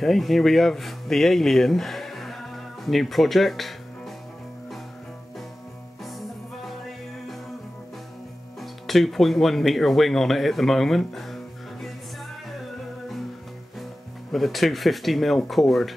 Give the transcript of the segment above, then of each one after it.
Okay, here we have the Alien new project. Point one meter wing on it at the moment, with a 250 mil chord.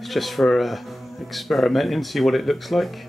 It's just for uh, experimenting, see what it looks like.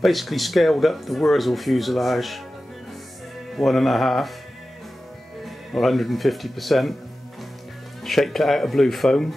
Basically scaled up the Wurzel fuselage one and a half or 150 percent shaped it out of blue foam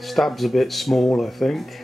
stab's a bit small I think.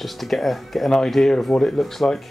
Just to get a, get an idea of what it looks like.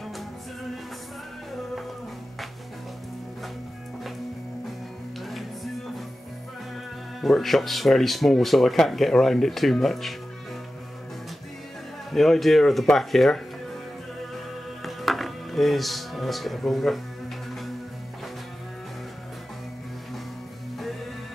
Workshop's fairly small so I can't get around it too much the idea of the back here is, oh, let's get a ruler,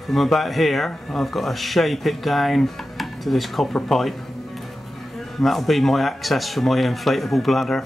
from about here I've got to shape it down to this copper pipe. And that'll be my access for my inflatable bladder.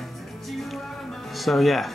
So yeah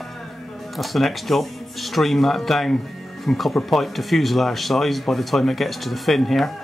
that's the next job. Stream that down from copper pipe to fuselage size by the time it gets to the fin here.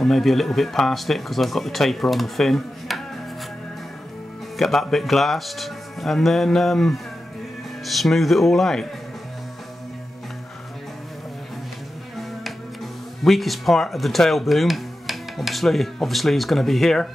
Or maybe a little bit past it because I've got the taper on the fin get that bit glassed and then um, smooth it all out. Weakest part of the tail boom obviously obviously is going to be here.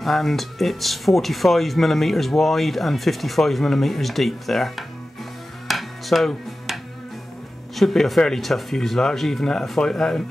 And it's 45 millimeters wide and 55 millimeters deep there. So should be a fairly tough fuselage even out of,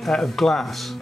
out of glass.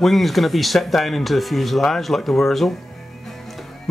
Wing's going to be set down into the fuselage like the Wurzel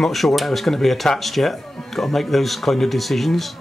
Not sure how it's going to be attached yet. Got to make those kind of decisions.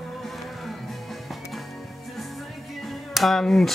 And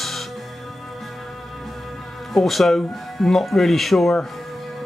also not really sure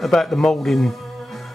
about the moulding,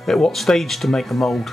at what stage to make the mould.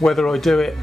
Whether I do it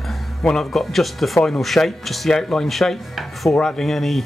when I've got just the final shape, just the outline shape, before adding any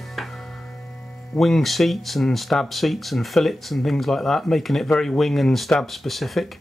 wing seats and stab seats and fillets and things like that, making it very wing and stab specific,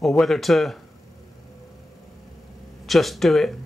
or whether to just do it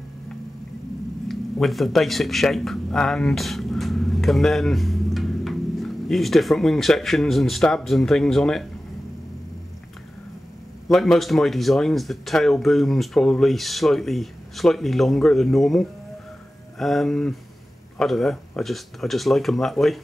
with the basic shape and can then use different wing sections and stabs and things on it. Like most of my designs, the tail boom's probably slightly slightly longer than normal. Um, I don't know. I just I just like them that way.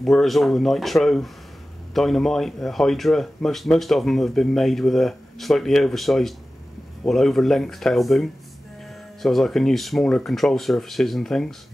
Whereas all the nitro, dynamite, uh, Hydra, most most of them have been made with a slightly oversized well over length tail boom so as I can use smaller control surfaces and things.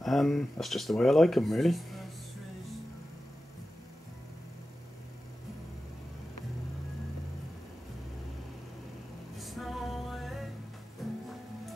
And that's just the way I like them really.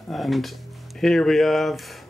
And here we have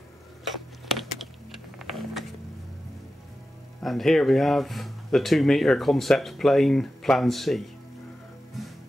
and here we have the 2 meter concept plane plan C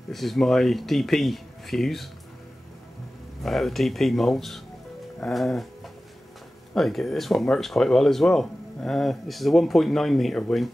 this is my DP fuse. I have the DP molds. Uh, I think this one works quite well as well. Uh, this is a 1.9 meter wing,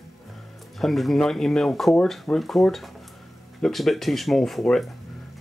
190 mil chord, root chord. Looks a bit too small for it.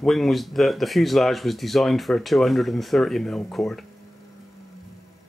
Wing was the the fuselage was designed for a 230 mil chord.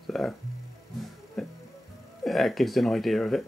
So it gives an idea of it.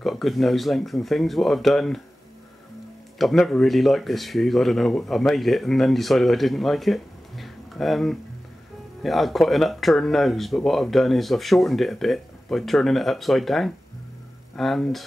Got good nose length and things. What I've done I've never really liked this fuse. I don't know. I made it and then decided I didn't like it. Um, it had quite an upturned nose, but what I've done is I've shortened it a bit by turning it upside down. And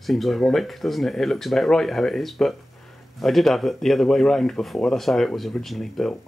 seems ironic, doesn't it? It looks about right how it is, but I did have it the other way around before. That's how it was originally built.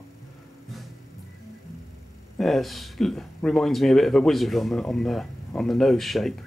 Yes, reminds me a bit of a wizard on the on the on the nose shape.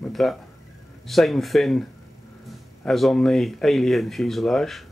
With that same fin as on the Alien fuselage,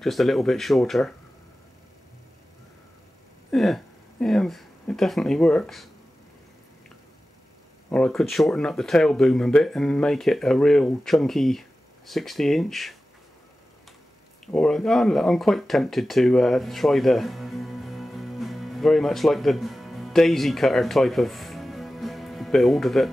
just a little bit shorter. Yeah, yeah, it definitely works. Or I could shorten up the tail boom a bit and make it a real chunky 60 inch. Or I'm quite tempted to uh, try the very much like the daisy cutter type of build that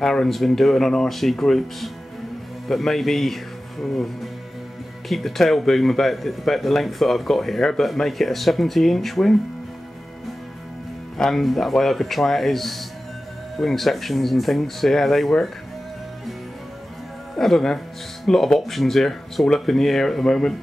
Aaron's been doing on RC groups, but maybe uh, keep the tail boom about the, about the length that I've got here, but make it a 70 inch wing. And that way I could try out his wing sections and things, see how they work. I don't know, it's a lot of options here, it's all up in the air at the moment.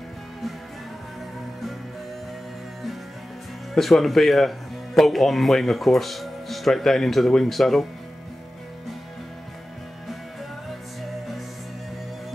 This one would be a bolt on wing of course, straight down into the wing saddle.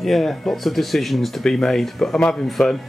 Yeah, lots of decisions to be made, but I'm having fun.